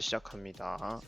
시작합니다.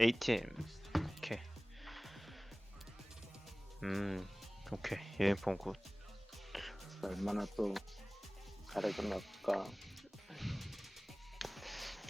A팀. 오케이. 음, 오케이. 유니폼 굿. 얼마나 또 잘해줬나볼까.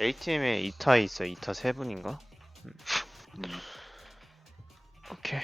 A팀에 2타 있어요. 2타 세 분인가? 음. 오케이.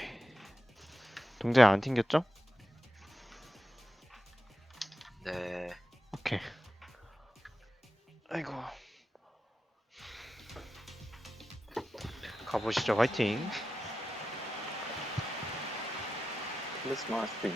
동작 안 튕겼죠? 네. 가보시죠. 화이팅. 크리스마스 때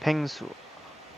펭수.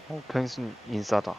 어, 펭수 인싸다.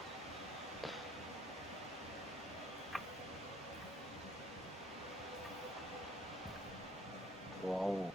와우.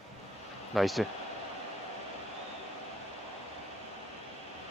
나이스.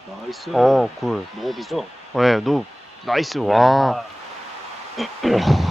나이스. 어, 굿. 노업이죠? 네, 노 나이스. 와.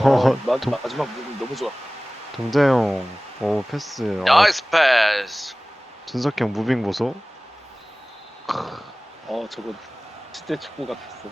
어, 어, 마, 동, 마지막 부분 너무 좋아. 동자형. 오, 패스. 어, 나이스 패스. 준석형 무빙 보소. 어, 저거 진짜 축구 같았어.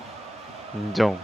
인정.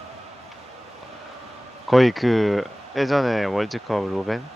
거의 그 예전에 월드컵 로벤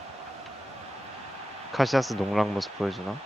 카시아스 농락 모습 보여주나?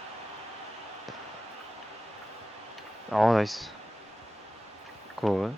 아 나이스. 굿.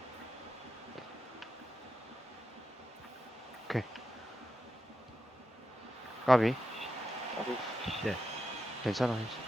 오케이. 까비. 나도 괜찮아, 괜찮아.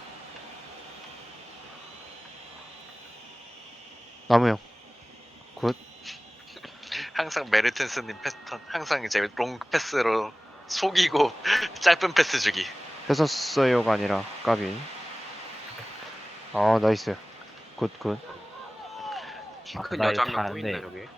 나무 형. 굿. 항상 메르텐스님 패턴. 항상 이제 롱 패스로 속이고 짧은 패스 주기. 했었어요가 아니라 까비. 아 나이스. 굿 굿. 큰나 여자 이거 한명 보인다 잘하네. 여기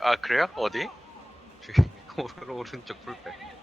아 그래요? 어디? 오른- 오른쪽 풀백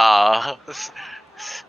아 세-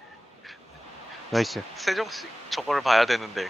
나이스. 세종씨 저거를 봐야 되는데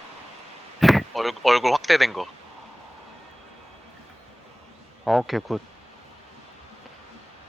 얼, 얼굴 확대된 거. 아 오케이 굿.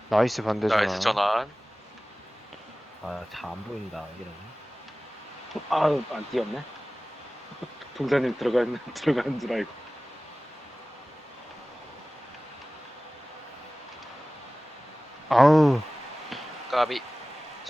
나이스 반대 전환. 나이스 전환. 아, 잘 안 보인다, 이러면. 아우, 안 뛰었네. 동사님 들어가는, 들어가는 줄 알고. 아우 까비.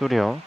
소리요.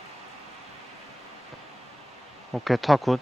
오케이 타 굿.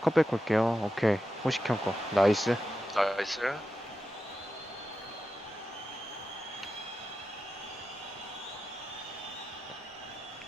컷백 볼게요. 오케이 호식형 거. 나이스. 나이스.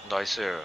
나이스.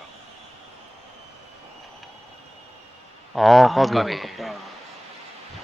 아 아, 까비. 까비. 아깝다.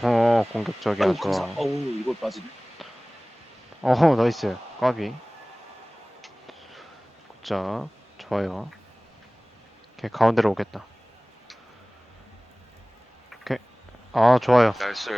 어 공격적이야 아유, 좋아. 감사. 어우, 이걸 빠지네. 어 나이스. 까비. 굿자 좋아요. 오케이 가운데로 오겠다. 오케이. 아 좋아요. 나이스.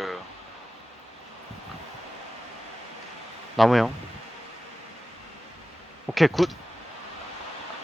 나무 형. 오케이 굿.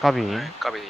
까비. 까비.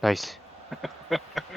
나이스.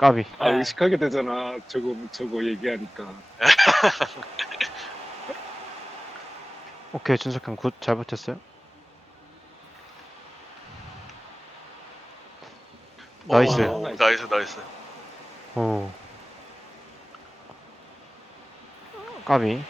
까비. 아, 의식하게 되잖아. 저거, 저거 얘기하니까. 오케이 준석형 굿. 잘 버텼어요. 나이스. 오, 나이스 나이스. 오. 까비.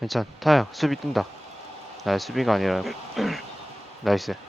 괜찮. 타요. 수비 뛴다. 나 수비가 아니라. 나이스.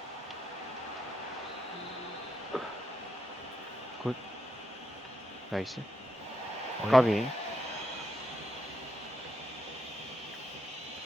나이스. 까비.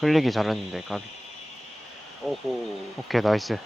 흘리기 잘했는데 까비. 오호. 오케이 나이스.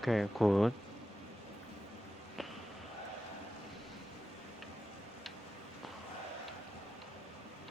오케이 굿.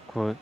굿.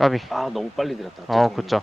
까비. 아, 너무 빨리 들었다. 어 거.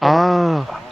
아 아,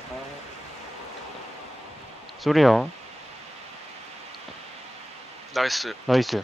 소리요. 나이스. 나이스.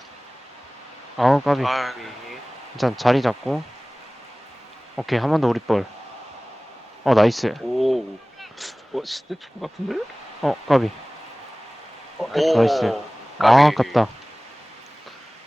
아우 까비. 아, 일단 자리 잡고. 오케이 한 번 더 우리 볼. 어 나이스 오. 어, 시대 초 같은데? 어 까비 어, 오. 나이스. 아. 아깝다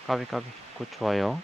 까비 까비 굿 좋아요.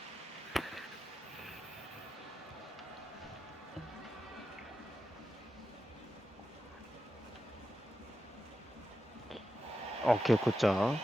오케이 굿자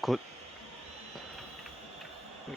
굿.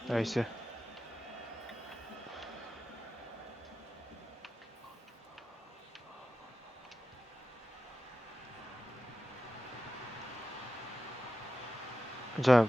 나이스 자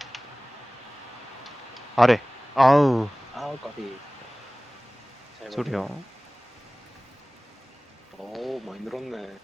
아래 아우 아우, 까비. 잘 소리요. 오, 많이 늘었네.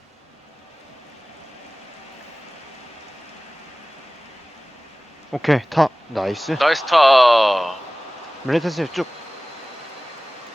오케이 타 나이스 나이스 타. 멜리테스 쭉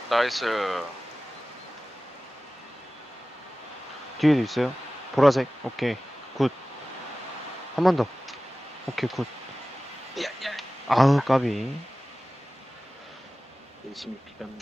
나이스. 뒤에도 있어요 보라색 오케이 굿 한 번 더 오케이 굿. 아우 까비. 열심히 비벼는.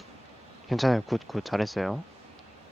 괜찮아요. 굿 굿. 잘했어요.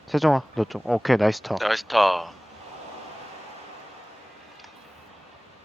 세정아 너쪽. 오케이 나이스 타 나이스 타.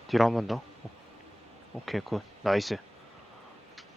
뒤로 한 번 더. 오케이 굿. 나이스.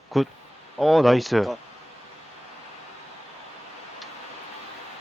굿어 나이스. 아,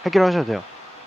해결하셔도 돼요.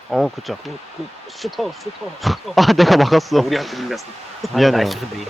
어 굿죠 그, 그, 슈터, 슈터, 슈터. 아 내가 막았어. 우리한테 밀렸어. 아, 미안해요. 나이스. 수비.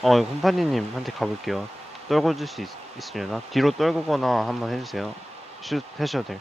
어 홈파니님한테 가볼게요. 떨궈줄 수 있, 있으려나? 뒤로 떨구거나 한번 해주세요. 슛 해셔도 돼요.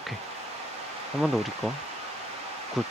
오케이. 한 번 더 우리 거 굿.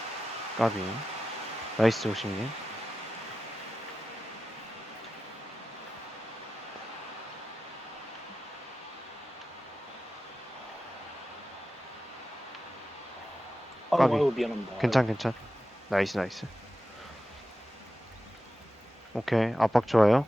까비. 나이스 아유, 까비. 아유, 미안합니다. 괜찮 괜찮. 나이스 나이스 오케이 압박 좋아요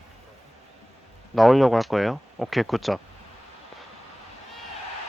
나오려고 할 거예요 오케이 굿잡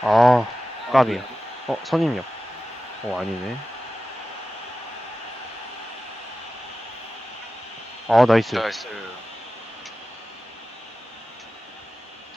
아 까비. 어, 선임력. 어, 아니네. 아, 나이스. 나이스.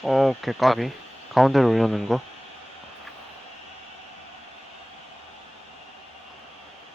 어, 오케이, 까비. 가운데로 올려놓은 거.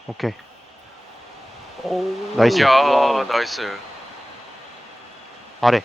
오케이. 오, 나이스. 야. 나이스. 아래.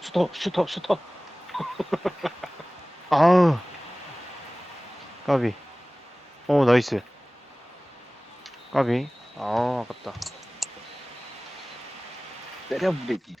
슈터, 슈터, 슈터. 아우. 까비. 오, 나이스. 까비. 아, 아깝다. 때려 부리기.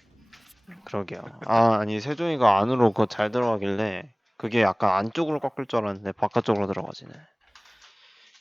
그러게요. 아, 아니, 세종이가 안으로 그거 잘 들어가길래 그게 약간 안쪽으로 꺾을 줄 알았는데 바깥쪽으로 들어가지네.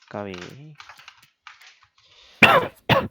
까비.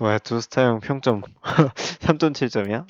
뭐야, 두스타 형 평점 3.7점이야?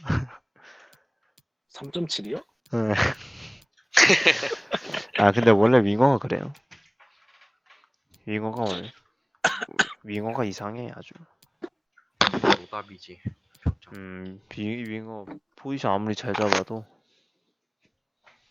3.7이요? 응. 아, 근데 원래 윙어가 그래요. 윙어가 원래 윙어가 이상해 아주. 노답이지. 음, 비, 윙어 포지션 아무리 잘 잡아도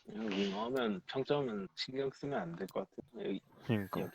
그냥 윙하면 평점은 신경 쓰면 안 될 것 같아. 여기 그러니까. 여기.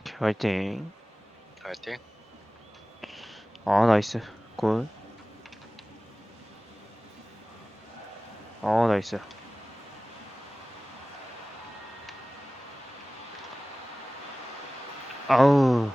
오케이, 화이팅. 파이팅. 아, 나이스. 굿. 아, 나이스. 아우.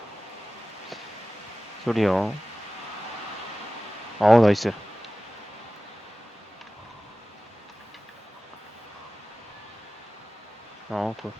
소리요. 아우, 나이스. 아, 굿.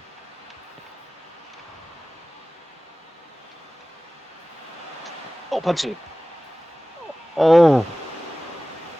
어, 반칙. 어우.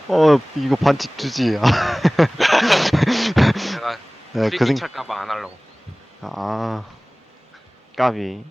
어, 이거 반칙 주지. 아, 내가 네, 그 프리킥 생, 찰까봐 안 하려고. 아, 까비.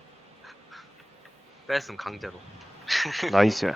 뺐음 강제로. 나이스.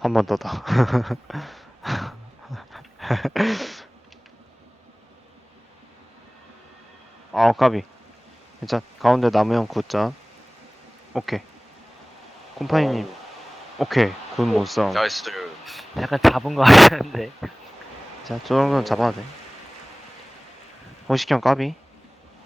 한 번 더다. 아, 까비. 괜찮. 가운데 나무형 굿자. 오케이. 콤파니님, 어우, 오케이. 굿 못싸움. 나이스. 약간 잡은 거 같았는데. 자, 저 정도는 잡아야 돼. 호식형 까비.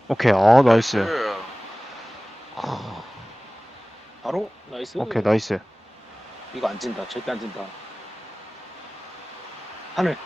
오케이, 아, 나이스. 바로 나이스. 오케이, 나이스. 이거 안 진다. 절대 안 진다. 하늘.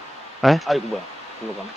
에? 아이고 뭐야. 불러 가네.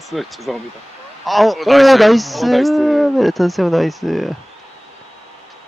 스 죄송합니다. 아우, 오, 오, 나이스. 나이스. 오, 나이스. 메르턴 세우 나이스.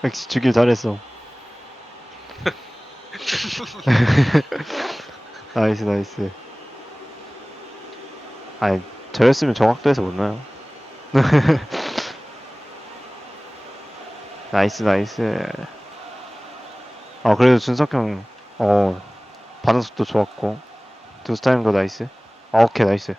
역시 주길 잘했어. 나이스, 나이스. 아니, 저였으면 정확도에서 못 나요. 나이스, 나이스. 아, 그래도 준석 형, 어, 반응 속도 좋았고. 두스타임도 나이스. 아, 오케이, 나이스.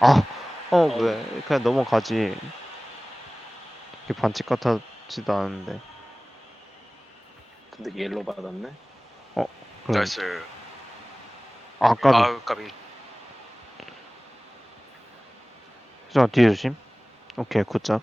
아, 어, 왜, 그냥 넘어가지. 이게 반칙 같았지도 않은데. 근데 옐로 받았네. 그럼, 나이스. 아, 까비. 아유 까비. 수정아, 뒤에 조심. 오케이, 굿잡.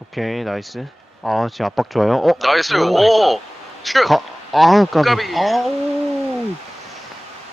오케이, 나이스. 아, 지금 압박 좋아요. 어? 나이스. 오, 오. 슛. 가, 아, 까비. 까비. 아우.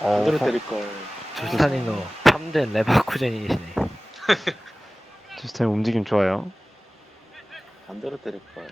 어, 반대로 어, 때릴 걸. 두스타니노 3대 레바쿠젠이시네. 디스타임 움직임 좋아요. 반대로 때릴 걸.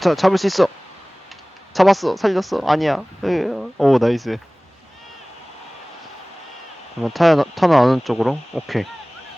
자, 잡을 수 있어. 잡았어. 살렸어. 아니야. 으, 오, 나이스. 그러면 타야, 타는 아는 쪽으로. 오케이.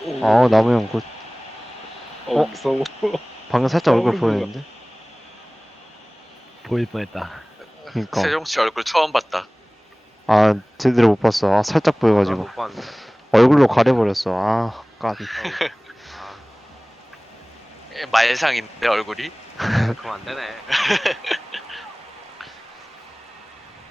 오. 아, 나무 형 굿. 어, 어? 무서워. 방금 살짝 얼굴 뭐야. 보였는데. 보일 뻔했다. 그니까. 세종 씨 얼굴 처음 봤다. 아, 제대로 못 봤어. 아, 살짝 보여가지고. 못 봤는데. 얼굴로 가려버렸어. 아, 까비. 아, 예, 말상인데 얼굴이. 그럼 안 되네.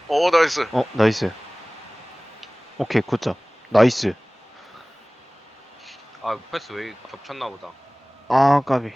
오 나이스. 어, 나이스. 오케이, 굿잡. 나이스. 아, 패스 왜 겹쳤나 보다. 아, 까비.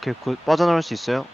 오케이, 굿. 빠져나올 수 있어요?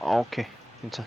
아, 오케이. 괜찮.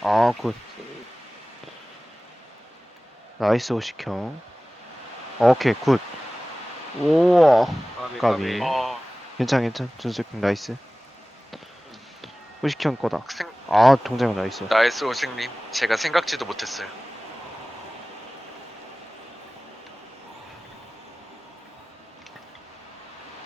아, 굿. 나이스 오시형. 오케이, 굿. 우와. 까비, 까비. 까비. 어, 괜찮, 괜찮. 준석형 나이스. 오시형 거다. 생, 아, 동작 나이스. 나이스 오승님. 제가 생각지도 못했어요.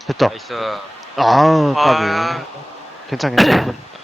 됐다. 나이스. 아, 아. 까비. 괜찮, 괜찮.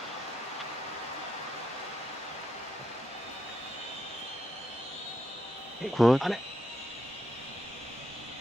굿. 안에.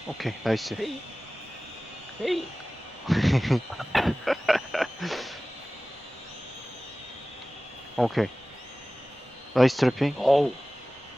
오케이, 나이스. 헤이. 헤이. 오케이. 나이스 트래핑. 어우,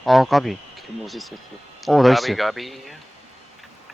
아, 까비. 개 멋있었어. 오, 나이스. 까비 까비.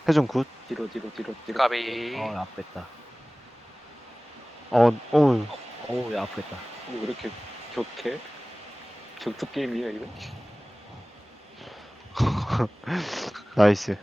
회전 굿. 뒤로 뒤로 뒤로 뒤로. 까비. 어, 야, 아프겠다. 어, 오, 어우, 야, 아프겠다. 왜 이렇게 격해? 격투 게임이야 이거? 나이스.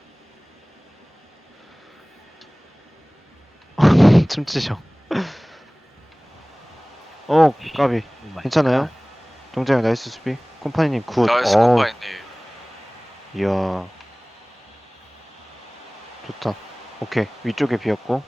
춤추셔. 오, 까비. 정말. 괜찮아요? 동작 나이스 수비. 콤파니님 굿. 나이스 어, 컴바인님. 이야. 좋다. 오케이. 위쪽에 비었고.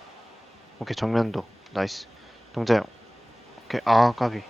오케이. 정면도. 나이스. 동자형. 오케이. 아, 까비.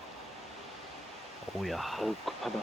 오야. 어우 급하다.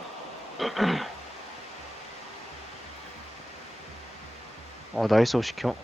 어, 나이스 오 시켜.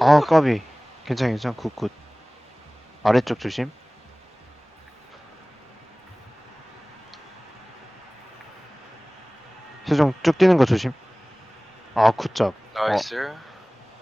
아, 까비. 괜찮아, 괜찮아. 굿, 굿. 아래쪽 조심. 세종 쭉 뛰는 거 조심. 아, 굿잡. 나이스.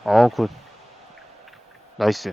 어, 굿. 나이스.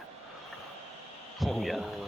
오야. 오,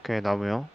오케이, 나무요.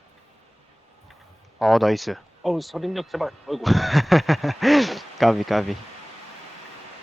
아, 나이스. 어우 서린력 제발. 어이구. 까비, 까비.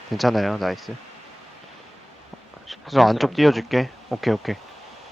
괜찮아요, 나이스. 세종 안쪽 띄워줄게. 오케이, 오케이.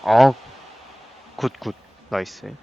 아, 굿, 굿. 나이스.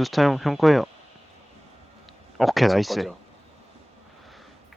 두스타 형, 형 거예요. 오케이, 나이스.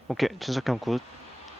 오케이, 준석 형 굿.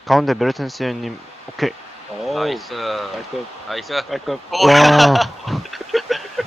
가운데 메르텐스 형님, 오케이. 나이스. 깔끔 나이스. 깔끔. 오, 와.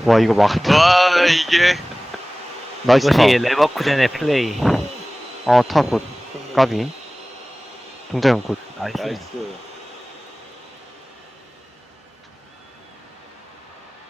와, 이거 막았다. 와 이게 나이스 이것이 레버쿠젠의 플레이. 타. 어, 타 굿. 까비. 동작은 굿. 나이스. 나이스.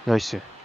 나이스.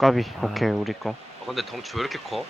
까비. 아. 오케이, 우리 거. 어, 근데 덩치 왜 이렇게 커?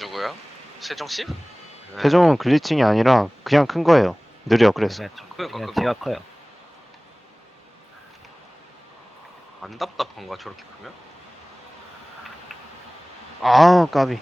누구요? 세종 씨? 네. 세종은 글리칭이 아니라 그냥 큰 거예요. 느려, 그래서. 그냥, 저- 그러니까 그냥 그거 제가 커요. 안 답답한가 저렇게 크면? 아, 까비.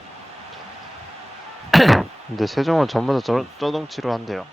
근데 세종은 전부 다 저, 저 덩치로 한대요.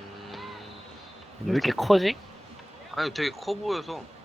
음... 왜 이렇게 커지? 아니 되게 커 보여서 어,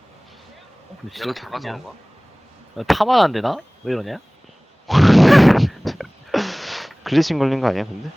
근데 내가 진짜 작아서? 그런가? 어, 타만 안 되나? 왜 이러냐? 글리칭 걸린 거 아니야, 근데?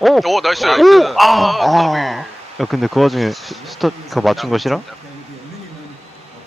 오! 오 나이스. 나이스. 아, 아. 야, 근데 그 와중에 스- 스터, 그거 맞춘 거 싫어?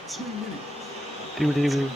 Minutes. 드리블 드리블.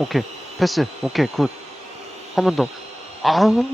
오케이. 패스. 오케이, 굿. 한 번 더. 아우.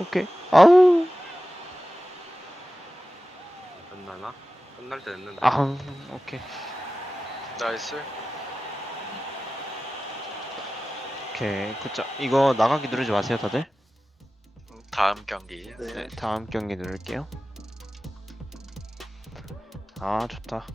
오케이. 아우. 끝나나? 끝날 때 됐는데 아우. 오케이. 나이스. 오케이. 굿자. 이거 나가기 누르지 마세요, 다들. 다음 경기. 네, 다음 경기 누를게요. 아, 좋다.